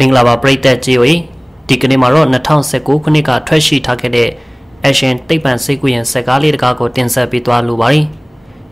မင်္ဂလာပါပရိသတ်ကြီးဝေဒီကနေ့မှာတော့2019ခုနှစ်ကထွက်ရှိထားခဲ့တဲ့ Action တိတ်ပံစိတ်ကူးရင်စကားလေးတကားကိုတင်ဆက်ပေးသွားလိုပါတယ်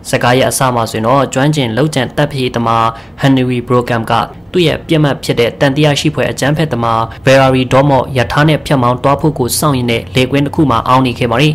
စကားရဲ့အစမှာဆိုရင်တော့ကျွမ်းကျင်လောက်ကျန်တပ်ဖြေသမား Henry Brogram ကသူ့ရဲ့ပြက်မှတ်ဖြစ်တဲ့တန်တရားရှိဖွယ်အကြမ်းဖက်သမား Ferrari Dormo ရထားနဲ့ဖြတ်မောင်းတွားဖို့ကိုစောင့်ရင်းနဲ့လေကွင်းတစ်ခုမှာအောင်းနေခဲ့ပါတယ်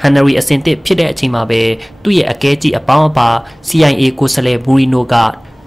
ဟန်နရီအစင်တစ်ဖြစ်တဲ့အချိန်မှာပဲသူ့ရဲ့အကဲကြီးအပေါင်းအပါ CIA ကိုစလဲဘူရီနိုက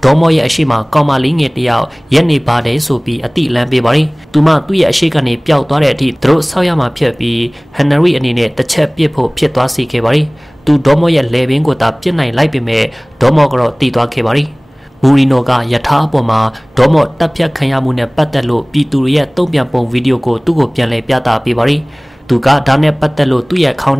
ဒေါမောရဲ့အရှိမကောင်မလေးငယ်တယောက်ရက်နေပါတယ်ဆိုပြီးအတိလန်းပေးပါတယ်။သူမသူ့ရဲ့အရှိကနေပျောက်သွားတဲ့အထိသူတို့ဆောက်ရမှာဖြစ်ပြီးဟန်နရီအနေနဲ့တစ်ချက်ပြစ်ဖို့ဖြစ်သွားစေခဲ့ပါတယ်။သူဒေါမောရဲ့လေဘင်းကိုသာပြစ်နိုင်လိုက်ပေမဲ့ဒေါမောကတော့တည်သွားခဲ့ပါတယ်။ဘူရီနိုကယထာအပေါ်မှာဒေါမောတပ်ဖြတ်ခံရမှုနဲ့ပတ်သက်လို့ပြည်သူတွေရဲ့တုံ့ပြန်ပုံဗီဒီယိုကိုသူ့ကိုပြန်လည်ပြသပေးပါတယ်။သူကဒါနဲ့ပတ်သက်လို့သူ့ရဲ့ခေါင်း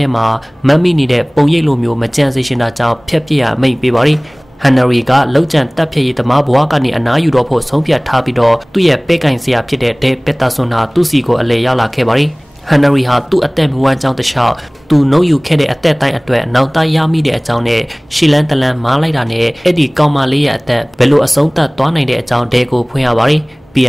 ထဲမှာမတ်မိနေတဲ့ပုံရိပ်လိုမျိုးမကြံစေရှင်တာကြောင့်ဖျက်ပြစ်ရမိတ်ပေးပါရီ ဟန်နရီကလောက်ကျန်တပ်ဖြည့်ရေးသမားဘဝကနေအနားယူတော့ဖို့ဆုံးဖြတ်ထားပြီးတော့သူ့ရဲ့ပဲ့ကင်ဆရာဖြစ်တဲ့ဒေပက်တာဆွန်ဟာသူ့စီကိုအလဲရောက်လာခဲ့ပါရီဟန်နရီဟာသူ့အသက်မူဝမ်းကြောင်းတခြားသူနှုတ်ယူခဲ့တဲ့အသက်တိုင်းအတွက်နောက်သားရမိတဲ့အကြောင်းနဲ့ရှီလန်တလန်မားလိုက်တာနဲ့အဲ့ဒီကောင်မလေးရဲ့အသက်ဘယ်လိုအဆုံးသတ်သွားနိုင်တဲ့အကြောင်းဒဲကိုဖွင့်ရပါရီပြီးရ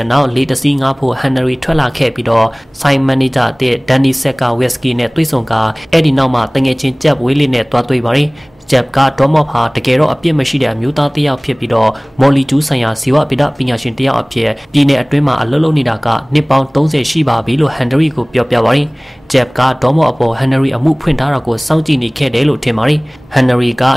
နောက်လေတစီငါဖို့ဟန်နရီထွက်လာခဲ့ပြီးတော့ဆိုင်မန်နေဂျာအတဲ့ဒန်နီဆက်ကဝက်စကီနဲ့တွေ့ဆုံကအဲ့ဒီနောက်မှာတငယ်ချင်းကြက်ဝေးလေးနဲ့တွားတွေ့ပါရီ ဂျက်ကတော့မော့ဟာတကယ်တော့အပြစ်မရှိတဲ့အမျိုးသားတစ်ယောက်ဖြစ်ပြီးတော့မော်လီကျူးဆိုင်ရာဇီဝဗေဒပညာရှင်တစ်ယောက်အဖြစ်ပြည်내အတွင်းမှာအလုပ်လုပ်နေတာကနှစ်ပေါင်း30ရှိပါပြီလို့ဟန်ဒရီကိုပြောပြပါတယ်ဂျက်ကတော့မော့အပေါ်ဟန်နရီအမှုဖွင့်ထားတာကိုစောင့်ကြည့်နေခဲ့တယ်လို့ထင်ပါတယ်ဟန်နရီက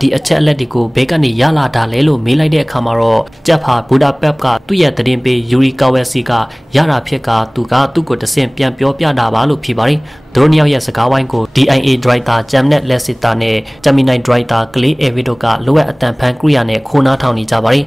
ဒီအချက်အလက်တွေကိုဘေးကနေရလာတာလဲလို့မေးလိုက်တဲ့အခါမှာတော့ဂျက်ဟာဘူဒါပက်ကသူ့ရဲ့သတင်းပေးယူရီကာဝက်စီကရတာဖြစ်ကသူကသူ့ကိုတဆင့်ပြန်ပြောပြတာပါလို့ဖြေပါတယ်သူတို့နှစ်ယောက်ရဲ့စကားဝိုင်းကို DIA Driver Jamnet Lessita နဲ့ Gemini Driver Clay Evid တို့ကလိုအပ်အတန်ဖန်ကရိယာနဲ့ခိုးနားထောင်နေကြပါတယ်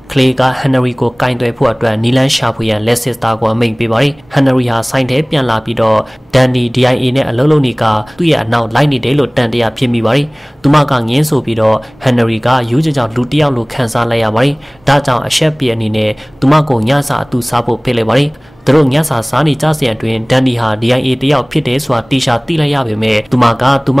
ကလေးကဟန်နရီကိုကင်တွယ်ဖို့အတွက်နီလန်းရှာဖွေရန်လက်စစ်တာကိုအမိန့်ပေးပါတယ်ဟန်နရီဟာဆိုင်ထဲပြန်လာပြီးတော့ဒန်နီ DIA နဲ့အလုံးလုံးနေကသူ့ရဲ့အနောက်လိုက်နေတယ်လို့တန်တရားဖြစ်မိပါတယ်သူမကငင်းဆိုပြီးတော့ဟန်နရီကယူးကြကြောင်လူတယောက်လိုခံစားလိုက်ရပါတယ်ဒါကြောင့်အရှက်ပြေအနေနဲ့သူမကိုညစာအတူစားဖို့ဖိတ်လိုက်ပါတယ်သူတို့ညစာစားနေကြစဉ်အတွင်းဒန်ဒီဟာ DIA တယောက်ဖြစ်တယ်ဆိုတာတီရှာသိလိုက်ရပေမဲ့သူမကသူမ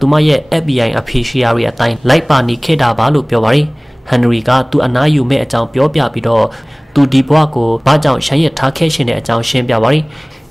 သူမရဲ့ FBI official အတိုင်းလိုက်ပါနေခဲ့တာပါလို့ပြောပါတယ် ဟန်နရီကသူအနားယူမဲ့အကြောင်းပြောပြပြီးတော့သူဒီဘဝကိုဘာကြောင့်ရှမ်းရထားခဲ့ရှင်တဲ့အကြောင်းရှင်းပြပါရီ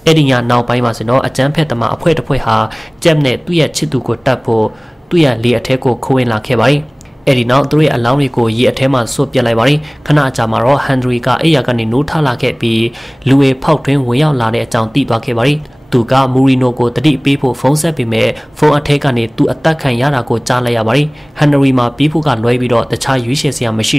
အဲ့ဒီညနောက်ပိုင်းမှာဆိုတော့အကျန်းဖက်သမားအဖွဲ့တစ်ဖွဲ့ဟာကြက်နဲ့သူ့ရဲ့ချစ်သူကိုတတ်ဖို့သူ့ရဲ့လေအထဲကိုခိုးဝင်လာခဲ့ပါရီအဲ့ဒီနောက်သူတို့ရဲ့အလောင်းတွေကိုရေအထဲမှာဆွတ်ပြစ်လိုက်ပါရီခဏအကြာမှာတော့ဟန်ဒရီကအဲ့ရကနေနိုးထလာခဲ့ပြီးလူဝေဖောက်ထွင်းဝင်ရောက်လာတဲ့အကြောင်းသိသွားခဲ့ပါရီ သူကမူရီနိုကိုတတိပေးဖို့ဖုန်းဆက်ပေမဲ့ဖုန်းအထက်ကနေသူအသက်ခံရတာကိုကြားလိုက်ရပါတယ်ဟန်နရီမှာပြီးဖို့ကလွဲပြီးတော့တခြားရွေးချယ်စရာမရှိ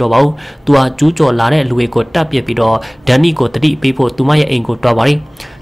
တော့ပါဘူးသူဟာကျူးကျော်လာတဲ့လူတွေကိုတပ်ပစ်ပြီးတော့ဒန်နီကိုတတိပေးဖို့သူမရဲ့အိမ်ကိုတွားပါတယ်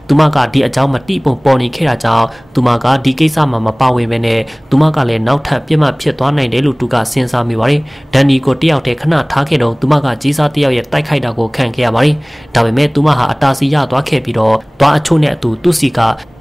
သူမကဒီအကြောင်းမတိပုံပေါ်နေခဲ့တာကြောင့်သူမကဒီကိစ္စမှာမပါဝင်ပဲနဲ့သူမကလည်းနောက်ထပ်ပြစ်မှတ်ဖြစ်သွားနိုင်တယ်လို့သူကစဉ်းစားမိပါတယ်။ဒန်နီကိုတယောက်တည်းခဏထားခဲ့တော့သူမကကြီးစားတယောက်ရဲ့တိုက်ခိုက်တာကိုခံခဲ့ရပါတယ်။ဒါပေမဲ့သူမဟာအတာစီရသွားခဲ့ပြီးတော့သွားအချို့နဲ့အတူသူ့စီက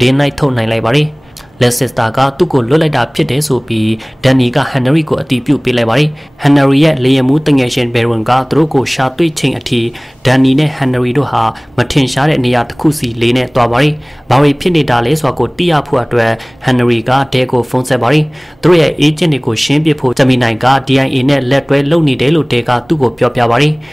တည်င်းနိုင်ထုတ်နိုင်လိုက်ပါတယ်။ လက်စစ်တာကသူ့ကိုလွတ်လိုက်တာဖြစ်တယ်ဆိုပြီးဒန်နီကဟန်နရီကိုအတီးပြုတ်ပေးလိုက်ပါတယ်ဟန်နရီရဲ့လေယမှုတငယ်ရှင်ဘယ်ရွန်ကသူတို့ကိုရှာတွေ့ချိန်အထိဒန်နီနဲ့ဟန်နရီတို့ဟာမထင်ရှားတဲ့နေရာတစ်ခုစီလေးနဲ့တွားပါတယ်ဘာတွေဖြစ်နေတာလဲဆိုတာကိုသိရဖို့အတွက်ဟန်နရီကဒဲကိုဖုန်းဆက်ပါတယ်သူတို့ရဲ့အေဂျင့်တွေကိုရှင်းပြဖို့ဂျမီနိုင်က DIA နဲ့လက်တွဲလုပ်နေတယ်လို့ဒဲကသူ့ကိုပြောပြပါတယ်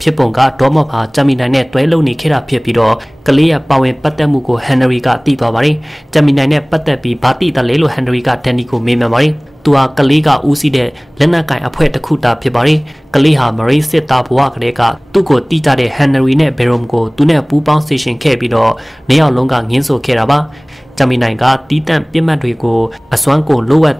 ဖြစ်ပုံကဒေါမော့ဟာဂျမီနိုင်နဲ့တွဲလုံနေခဲ့တာဖြစ်ပြီးတော့ကလေးရဲ့ပါဝင်ပတ်သက်မှုကိုဟန်နရီကသိသွားပါတယ်။ဂျမီနိုင်နဲ့ပတ်သက်ပြီးဘာတိတယ်လဲလို့ဟန်နရီကဒန်နီကိုမေးမြန်းပါတယ်။သူဟာကလေးကဦးစီးတဲ့လက်နက်ကင်အဖွဲ့တစ်ခုတာဖြစ်ပါတယ်။ကလေးဟာမရိစစ်သားဘဝကလေးကသူ့ကိုတီးကြတဲ့ဟန်နရီနဲ့ဘယ်ရုံကိုသူနဲ့ပူးပေါင်းဆေရှင်ခဲ့ပြီးတော့နေအောင်လုံးကငင်းဆိုခဲ့တာပါ။ ဂျမီနိုင်ကတီးတန့်ပြစ်မှတ်တွေကိုအစွမ်းကိုလိုဝက်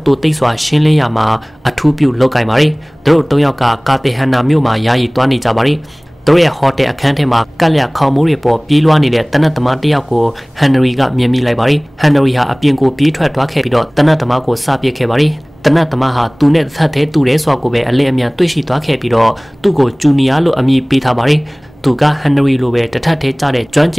တိုသိမ့်စွာရှင်းလင်းရမှာအထူးပြုလုပ်ကင်ပါတယ်။သူတို့၃ယောက်ကကာတေဟန်နာမြို့မှာယာယီတွားနေကြပါတယ်။သူတို့ရဲ့ဟိုတယ်အခန်းထဲမှာကက်လျခေါင်မိုးတွေပေါ်ပြေးလွှားနေတဲ့တနတ်သမားတစ်ယောက်ကိုဟန်နရီကမြင်မိလိုက်ပါတယ်ဟန်နရီဟာအပြင်ကိုပြေးထွက်သွားခဲ့ပြီးတော့တနတ်သမားကိုစပစ်ခဲ့ပါတယ်တနတ်သမားဟာသူနဲ့သက်သေးတူတယ်ဆိုတာကိုပဲအလင်းအမြန်တွေ့ရှိသွားခဲ့ပြီးတော့သူ့ကိုဂျူနီယာလို့အမည်ပေးထားပါတယ် သူကဟန်နရီလိုပဲတထက်ထဲကျတဲ့ကျွမ်းကျ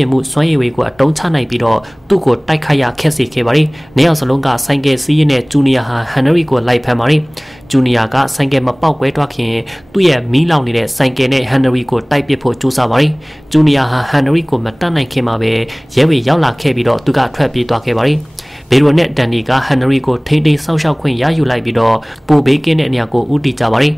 င်မှုစွမ်းရည်ဝေကိုအတုံးချနိုင်ပြီးတော့သူ့ကိုတိုက်ခိုက်ရခက်စေခဲ့ပါတယ်။နေအောင်စလုံးကဆိုင်ကယ်စီးရင်နဲ့ဂျူနီယာဟာဟန်နရီကိုလိုက်ဖမ်းပါတယ်။ဂျူနီယာကဆိုင်ကယ်မပေါက်ကွဲသွားခင်သူ့ရဲ့မီးလောင်နေတဲ့ဆိုင်ကယ်နဲ့ဟန်နရီကိုတိုက်ပစ်ဖို့ကြိုးစားပါတယ်။ဂျူနီယာဟာဟန်နရီကိုမတတ်နိုင်ခင်မှာပဲရဲဝေရောက်လာခဲ့ပြီးတော့သူကထွက်ပြေးသွားခဲ့ပါတယ်။ ဘေရိုနဲ့ဒန်နီကဟန်နရီကိုထိမ့်သိမ်းဆောက်ရှောက်ခွင့်ရယူလိုက်ပြီးတော့ပိုဘေးကင်းတဲ့နေရာကိုဦးတည်ကြပါတယ်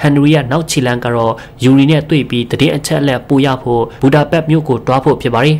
ဟန်နရီကနောက်ချီလန်ကတော့ယူရီနဲ့တွေ့ပြီးတည်တဲ့အချက်အလက်ပို့ရဖို့ဘူဒါပက်မြို့ကိုတွားဖို့ဖြစ်ပါတယ်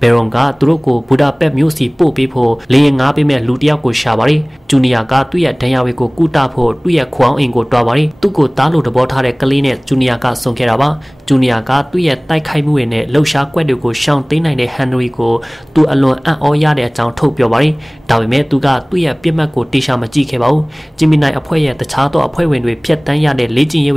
ဘယ်ရွန်ကသူတို့ကိုဘူဒါပက်မြို့စီပို့ပေးဖို့လေရင်ငားပေးမဲ့လူတယောက်ကိုရှာပါတယ်ဂျူနီယာကသူ့ရဲ့ဒဏ်ရာတွေကိုကုတဖို့သူ့ရဲ့ခွောင်းအိမ်ကိုတွားပါတယ်သူ့ကိုတားလို့တဘောထားတဲ့ကလေးနဲ့ဂျူနီယာကဆုံခဲ့တာပါဂျူနီယာကသူ့ရဲ့တိုက်ခိုက်မှုတွေနဲ့လှုပ်ရှားကွက်တွေကိုရှောင်သိမ်းနိုင်တဲ့ဟန်နရီကိုသူအလွန်အံ့ဩရတဲ့အကြောင်းထုတ်ပြောပါတယ်ဒါပေမဲ့သူကသူ့ရဲ့ပြစ်မှတ်ကိုတေချာမကြည့်ခဲ့ပါဘူးဂျင်မီနိုင်အဖွဲ့ရဲ့တခြားသောအဖွဲ့ဝင်တွေဖျက်တမ်းရတဲ့လေ့ကျင့်ရေး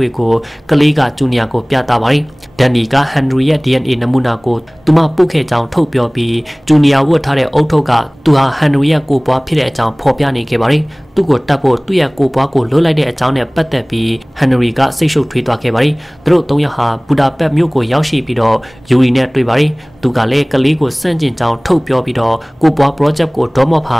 တွေကိုကလေးကဂျူနီယာကိုပြသပါတယ်ဒန်နီကဟန်နရီရဲ့ DNA နမူနာကိုသူမပုတ်ခဲ့ကြောင်းထုတ်ပြောပြီးဂျူနီယာဝတ်ထားတဲ့အုတ်ထုတ်ကသူဟာဟန်နရီရဲ့ကိုပွားဖြစ်တဲ့အကြောင်းဖော်ပြနေခဲ့ပါတယ်။သူ့ကိုတတ်ဖို့သူ့ရဲ့ကိုပွားကိုလွတ်လိုက်တဲ့အကြောင်းနဲ့ပတ်သက်ပြီးဟန်နရီကစိတ်ရှုပ်ထွေးသွားခဲ့ပါတယ်။သူတို့သုံးယောက်ဟာဘူဒါပက်မြို့ကိုရောက်ရှိပြီးတော့ယူရီနဲ့တွေ့ပါတယ်။သူကလည်းကလေးကိုစန့်ကျင်ကြောင်းထုတ်ပြောပြီးတော့ကိုပွား project ကိုဒေါမော့ဖာ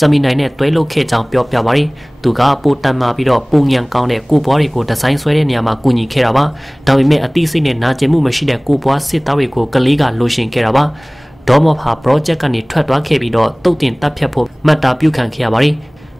ဂျမီနိုင်နဲ့တွဲလုပ်ခဲ့ကြောင်းပြောပြပါတယ်။သူကပိုတန်မာပြီးတော့ပုံညံကောင်းတဲ့ကိုပွားတွေကိုဒီဇိုင်းဆွဲတဲ့နေရာမှာကူညီခဲ့တာပါ။ဒါပေမဲ့အသိစိတ်နဲ့နာကျင်မှုမရှိတဲ့ကိုပွားစစ်သားတွေကိုကလေးကလိုရှင်ခဲ့တာပါ ဒေါမော့ဖာ project ကနေထွက်သွားခဲ့ပြီးတော့တုတ်တင်တပ်ဖြတ်ဖို့မှတ်တာပြုခံခဲ့ရပါတယ်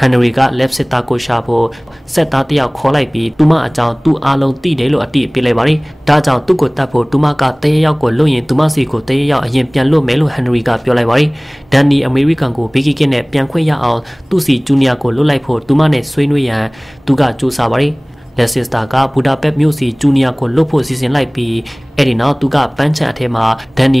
ဟန်နရီကလက်စစ်သားကိုရှာဖို့စက်သားတယောက်ခေါ်လိုက်ပြီးသူမအကြောင်းသူ့အားလုံးသိတယ်လို့အတိပေးလိုက်ပါတယ်။ဒါကြောင့်သူ့ကိုတတ်ဖို့သူမကတရေရောက်ကိုလွတ်ရင်သူမစီကိုတရေရောက်အရင်ပြန်လွတ်မယ်လို့ဟန်နရီကပြောလိုက်ပါတယ်။ဒန်နီအမေရိကန်ကိုဘေကီကစ်နဲ့ပြန်ခွင့်ရအောင်သူ့စီဂျူနီယာကိုလွတ်လိုက်ဖို့သူမနဲ့ဆွေးနွေးရန်သူကကြိုးစားပါတယ်။ လက်စစ်စတာကဘူဒါပက်မြို့စီဂျူနီယာကိုလွတ်ဖို့စီစဉ်လိုက်ပြီးအဲ့ဒီနောက်သူကပန်းချန်အထက်မှာဒန်နီ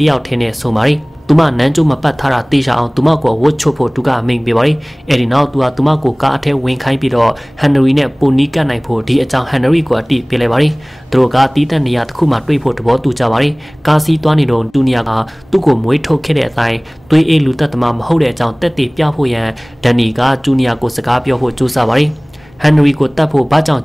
တယောက်ထင်းနဲ့ဆိုပါရီသူမနန်းကျုံမပတ်ထားတာတေချာအောင်သူမကိုဝတ်ချွတ်ဖို့သူကအမိန်ပေးပါတယ်။အဲဒီနောက်သူကသူမကိုကားအထက်ဝင်ခိုင်းပြီးတော့ဟန်နရီနဲ့ပိုနီးကတ်နိုင်ဖို့ဒီအကြောင်းဟန်နရီကိုအတိပေးလိုက်ပါတယ်။သူတို့ကတီးတက်နေရတစ်ခုမှတွေ့ဖို့တဘောတူကြပါတယ်။ကားစီးသွားနေတော့တူနီယာကသူ့ကိုမွေးထုတ်ခဲ့တဲ့အတိုင်းသွေးအေးလူသက်သမားမဟုတ်တဲ့အကြောင်းတက်တည်ပြဖို့ရန်ဒန်နီကဂျူနီယာကိုစကားပြောဖို့ကြိုးစားပါတယ်။ ဟန်နရီကိုတတ်ဖို့ဘာကြောင့်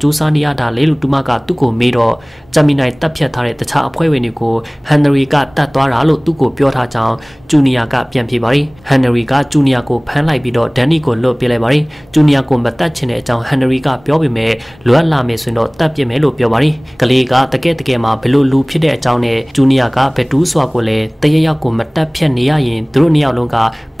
ကြိုးစားနေရတာလဲလို့တူမကသူ့ကိုမေးတော့ဂျမီနိုင်တပ်ဖြတ်ထားတဲ့တခြားအဖွဲ့ဝင်တွေကိုဟန်နရီကတတ်သွားတာလို့သူ့ကိုပြောထားကြောင်းဂျူနီယာကပြန်ဖြေပါတယ်ဟန်နရီကဂျူနီယာကိုဖမ်းလိုက်ပြီးတော့ဒန်နီကိုလွတ်ပြလိုက်ပါတယ်ဂျူနီယာကိုမတတ်ချင်တဲ့အကြောင်းဟန်နရီကပြောပေမဲ့လွတ်လာမယ်ဆိုရင်တော့တတ်ပြမယ်လို့ပြောပါတယ်ကလေးကတကယ်တကယ်မှဘလို့လူဖြစ်တဲ့အကြောင်းနဲ့ဂျူနီယာကဘယ်တူးစွာကိုလည်းတရရောက်ကိုမတတ်ဖြတ်နေရရင်သူတို့နှစ်ယောက်လုံးက ဘ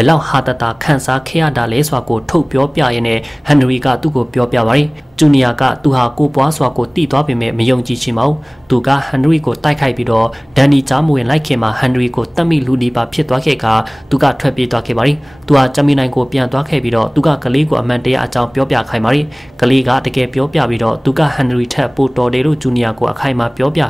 ယ်လောက်ဟာတတာခန်းစားခဲ့ရတာလဲဆိုတာကိုထုတ်ပြောပြရင်းနဲ့ဟန်နရီကသူ့ကိုပြောပြပါတယ်ဂျူနီယာကသူဟာကိုပွားစွာကိုတီးသွားပေမဲ့မယုံကြည်ချင်ပါဘူးသူကဟန်နရီကိုတိုက်ခိုက်ပြီးတော့ဒန်နီချာမဝင်လိုက်ခင်မှာဟန်နရီကိုတတ်မိလူဒီပါဖြစ်သွားခဲ့ကသူကထွက်ပြေးသွားခဲ့ပါရီသူဟာဂျမီနိုင်ကိုပြန်သွားခဲ့ပြီးတော့သူကကလေးကိုအမှန်တရားအကြောင်းပြောပြခိုင်းပါရီကလေးကတကယ်ပြောပြပြီးတော့သူကဟန်နရီထက်ပိုတော်တယ်လို့ဂျူနီယာကိုအခိုင်အမာပြောပြ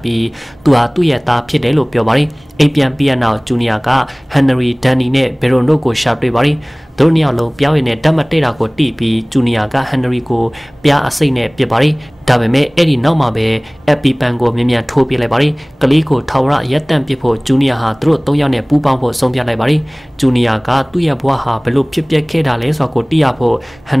ပြီးသူဟာသူ့ရဲ့သားဖြစ်တယ်လို့ပြောပါရီအိမ်ပြန်ပြီးရနောက်ဂျူနီယာကဟန်နရီဒန်နီနဲ့ဘယ်ရိုနိုကိုရှာတွေ့ပါရီတို့နှစ်ယောက်လုံးပြောင်းရည်နဲ့ဓာတ်မတိတ်တာကိုတိပြီးဂျူနီယာကဟန်နရီကိုပြားအစိတ်နဲ့ပြစ်ပါရီဒါပေမဲ့အဲ့ဒီနောက်မှာပဲအက်ပီပန်ကိုမြ мян ထိုးပြလိုက်ပါရီကလေးကိုထောင်ရရက်တန့်ပစ်ဖို့ဂျူနီယာဟာသူတို့၃ယောက်နဲ့ပူးပေါင်းဖို့ဆုံးဖြတ်လိုက်ပါရီဂျူနီယာကသူ့ရဲ့ဘဝဟာဘလို့ဖြစ်ပျက်ခဲ့တာလဲဆိုတော့ကိုတိရဖို့ဟန်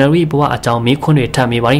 နရီဘဝအကြောင်းမေးခွန်းတွေထပ်မိပါရီ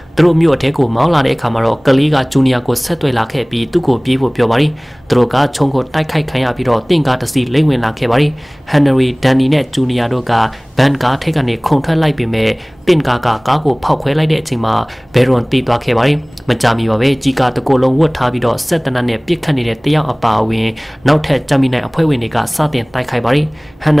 သူတို့မြို့အထက်ကိုမောင်းလာတဲ့အခါမှာတော့ကလေးကဂျူနီယာကိုဆက်သွယ်လာခဲ့ပြီးသူ့ကိုပြေးဖို့ပြောပါရီသူတို့ကခြုံကိုတိုက်ခိုက်ခံရပြီးတော့တင့်ကားတစီလိမ့်ဝင်လာခဲ့ပါရီဟန်နရီဒန်နီနဲ့ဂျူနီယာတို့ကဘန်ကားထိပ်ကနေခုန်ထွက်လိုက်ပြီးမဲ့တင့်ကားကကားကိုဖောက်ခွဲလိုက်တဲ့အချိန်မှာဘယ်ရွန်တီးသွားခဲ့ပါရီ မကြမီပါပဲကြီးကားတကိုယ်လုံးဝတ်ထားပြီးတော့ဆက်တနတ်နဲ့ပြစ်ခတ်နေတဲ့တယောက်အပါအဝင်နောက်ထပ်ဂျမီနိုင်အဖွဲ့ဝင်တွေကစတင်တိုက်ခိုက်ပါရီဟန်န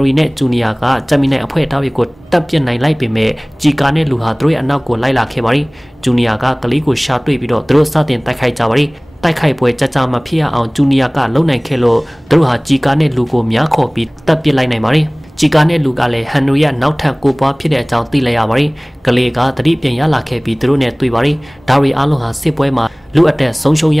ရီနဲ့ဂျူနီယာကဂျမီနိုင်အဖွဲ့သားတွေကိုတပ်ပြစ်နိုင်လိုက်ပေမဲ့ကြီးကားနဲ့လူဟာသူတို့ရဲ့အနောက်ကိုလိုက်လာခဲ့ပါရီဂျူနီယာကကလေးကိုရှာတွေ့ပြီးတော့သူတို့စတင်တိုက်ခိုက်ကြပါရီတိုက်ခိုက်ပွဲကြကြမဖြစ်ရအောင်ဂျူနီယာကလုံနိုင်ခဲ့လို့သူတို့ဟာဂျီကာနဲ့လူကိုများခေါ်ပြီးတပ်ပစ်လိုက်နိုင်ပါတယ် ဂျီကာနဲ့လူကလည်းဟန်နိုရဲ့နောက်ထပ်ကိုပွားဖြစ်တဲ့အကြောင်းသိလိုက်ရပါတယ်။ကလေးကတတိပြန်ရလာခဲ့ပြီးသူတို့နဲ့တွေ့ပါတယ်။ဒါရီအားလုံးဟာစစ်ပွဲမှာလူအတက်ဆုံးရှုံးရ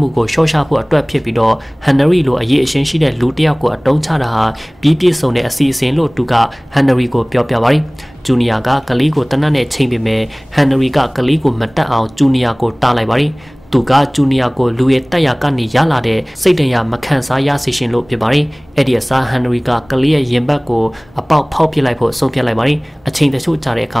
မှုကိုရှော့ချဖို့အတွက်ဖြစ်ပြီးတော့ဟန်နရီလိုအရေးအရှင်းရှိတဲ့လူတစ်ယောက်ကိုအတုံးချတာဟာပြီးပြည့်စုံတဲ့အစီအစဉ်လို့သူကဟန်နရီကိုပြောပြပါတယ်။ဂျူနီယာကကလေးကိုတနတ်နဲ့ချိန်ပေမဲ့ဟန်နရီကကလေးကိုမတက်အောင်ဂျူနီယာကိုတားလိုက်ပါတယ်။ သူကဂျူနီယာကိုလူရဲ့တက်ရကနေရလာတဲ့စိတ်တရားမခံစားရစေရှင်လို့ဖြစ်ပါတယ်။အဲ့ဒီအစားဟန်နရီကကလေးရဲ့ရင်ဘတ်ကိုအပေါက်ဖောက်ပစ်လိုက်ဖို့ဆုံးဖြတ်လိုက်ပါတယ်။အချိန်တချို့ကြာတဲ့အခါ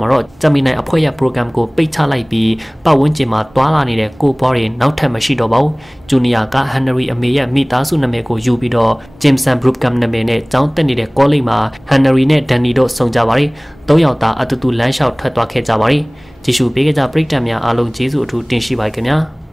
မှာတော့ဂျမီနိုင်အဖွဲ့ရဲ့ program ကိုပိတ်ချလိုက်ပြီးပတ်ဝန်းကျင်မှာတွာလာနေတဲ့ကိုဘောတွေနောက်ထပ်မရှိတော့ပါဘူး။ဂျူနီယာကဟန်နရီအမေရဲ့မိသားစုနာမည်ကိုယူပြီးတော့ဂျင်ဆန်ဘရုတ်ကမ်နာမည်နဲ့ကျောင်းတက်နေတဲ့ကောလိပ်မှာဟန်နရီနဲ့ဒန်နီတို့ဆုံကြပါတယ်။သုံးယောက်သားအတူတူလမ်းလျှောက်ထွက်သွားခဲ့ကြပါတယ်။ကြည့်ရှုပေးကြကြပရိသတ်များအားလုံးကျေးဇူးအထူးတင်ရှိပါခင်ဗျာ။